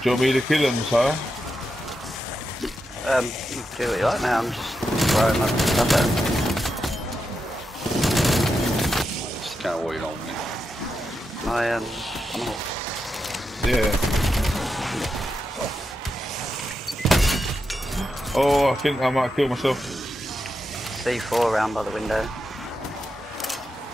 Do you want me to kill him, sir? Um, you do what you like now, I'm just throwing my stuff at him. Just kind of wait on me. I, um, I'm off. Yeah. Oh, I think I might kill myself. C4 around by the window.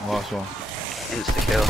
Last one. Insta kill.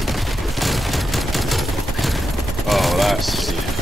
Oh, that's.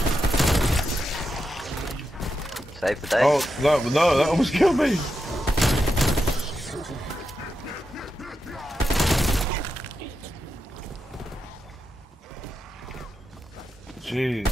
Save the day. Oh, no, no, that almost killed me. Jeez.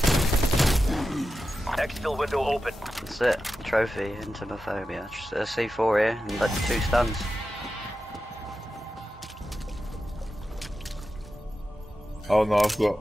Exfil window open. That's it. Trophy, intimaphobia. Just a C4 here and like two stuns. Oh no, I've got,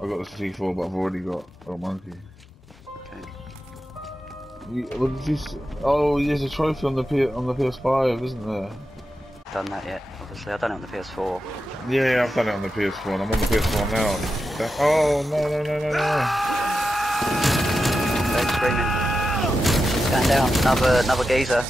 I've got the C4, but I've already got a monkey. You, what did you Oh, there's a trophy on the P on the PS5, isn't there? Done that yet, obviously. I've done it on the PS4. Yeah, I've done it on the PS4, and I'm on the PS4 now. That- oh no no no no no! Don't screaming. Down. Another, another geezer.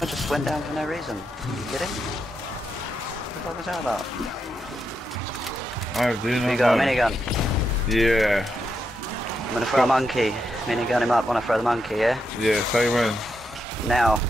I just went down for no reason. you kidding? What the fuck was that about? I do not You got a minigun. Yeah, I'm gonna throw a monkey. Minigun him up when I throw the monkey, yeah? yeah. Say when. Now.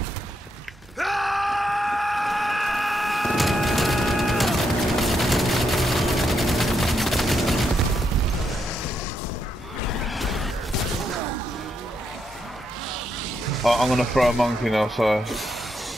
Oh, I'm gonna throw a monkey now, so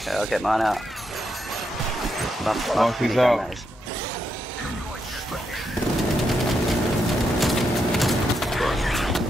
Okay, I'll get mine out. Monkey's out.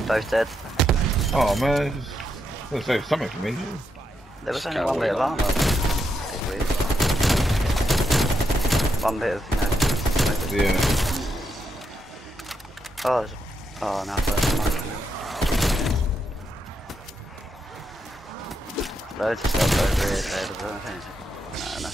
Both dead. Oh man, it's it's gonna save something for me. There was only one bit of armor. One bit of, you know. Yeah. Oh, there's. Oh, no, that's a. Loads of stuff over here, David. I don't think it's- No,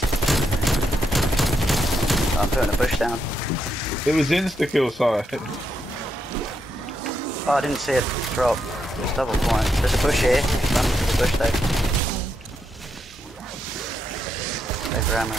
no. I'm putting a bush down. It was insta kill side. Oh, I didn't see it drop. It's double point. There's a bush here. Run to the bush though. Take your ammo.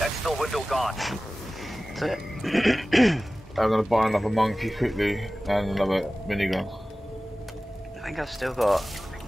Exfil window gone. That's it. I'm gonna buy another monkey quickly and another minigun. I think I've still got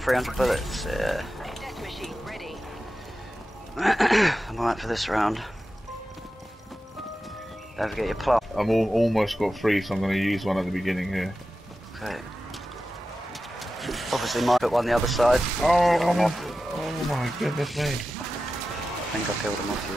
300 bullets. Yeah. Death machine ready. I'm alright for this round. Don't forget your plot. I'm all, almost got three, so I'm gonna use one at the beginning here. Okay. Obviously, might put one the other side. Oh, I'm off. Oh my goodness me. I think I killed him off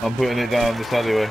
you. I'm putting it down this alleyway.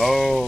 Oh.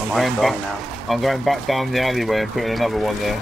I'm going back. now. I'm going back down the alleyway and putting another one there.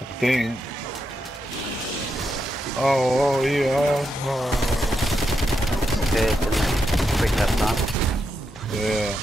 I think. Oh, oh yeah. Oh, oh. Good. Quick that time. yeah.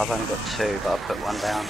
I've only got two, but I'll put one down.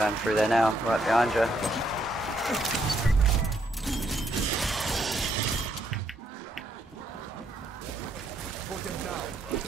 Going through there now, right behind you.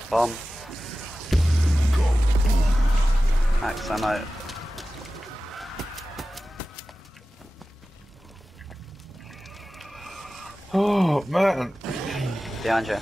Bomb. Max ammo. Oh man. Behind you.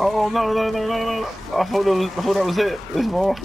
Oh, oh no no no no no! I thought that was I thought that was it. There's more.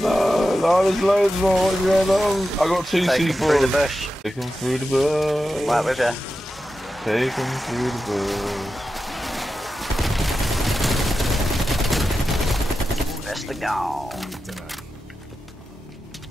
no, no, there's loads more. What's going on? I got two Take him through the bush. Take them through the bush. Right with you. Take them through the bush. Best of gone.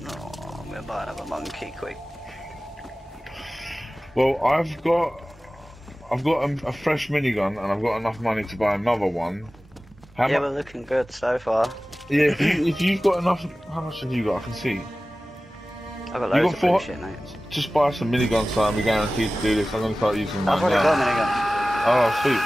No, I'm gonna buy another monkey quick. Well, I've got I've got a, a fresh minigun and I've got enough money to buy another one. How Yeah, we're looking good so far. yeah, if, you, if you've got enough, how much have you got? I can see. I've got You loads got of shit, mate. Just buy some minigun time. We're guaranteed to do this. I'm gonna start using mine I've already now. got a minigun. Oh, sweet.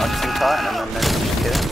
I've just been them and then just killing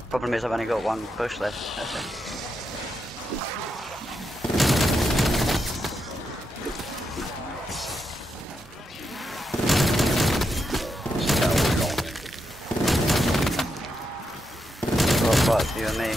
them. Problem is I've only got one push left. That's it. Got quite a few of me.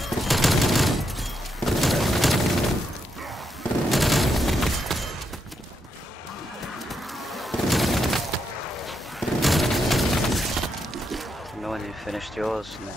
Know when you finished yours and then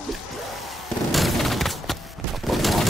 I've got one.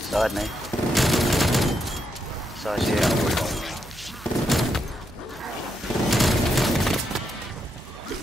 Side me. Side you.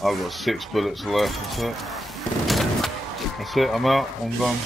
I've got six bullets left. That's it. That's it. I'm out. I'm done.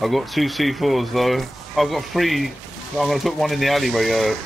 I've got two C4s though. I've got three. I'm gonna put one in the alleyway. Uh,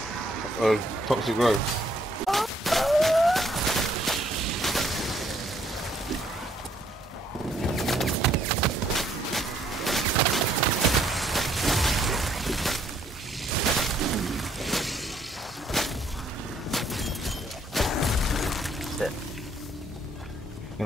uh toxic growth.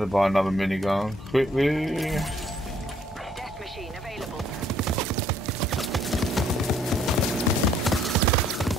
Gonna buy another minigun quickly. Death machine available.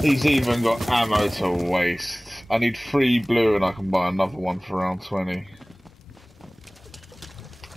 He's even got ammo to waste. I need three blue and I can buy another one for round 20.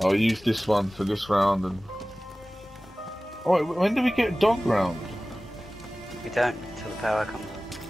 I'll use this one for this round and... Oh wait, when do we get a dog round? We don't until the power comes.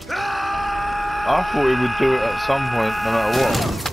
I thought we would do it at some point, no matter what.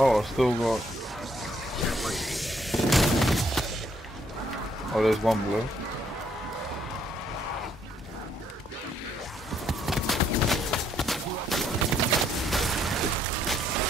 Oh, I still got... Oh, there's one blue.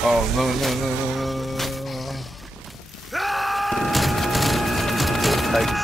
Oh, no, no, no, no, no,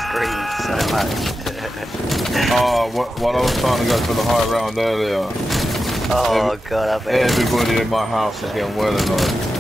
scream so much. Oh, what, what I was trying to go for the high round earlier. oh god, I bet. Everybody in my house is getting well annoyed.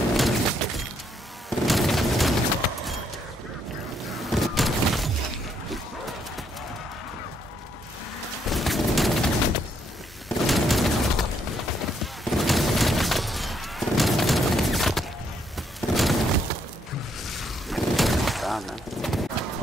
Damn, man.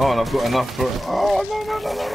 Oh, and I've got enough for. Oh, no, no, no, no,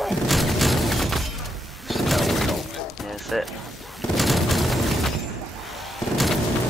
no. Yeah, that's it.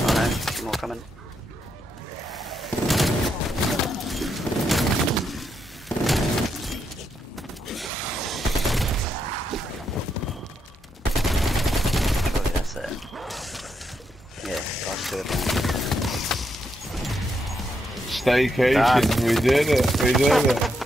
Oh no, some more coming. Surely that's it. Yeah, last two of them. Staycation, we did it, we did it.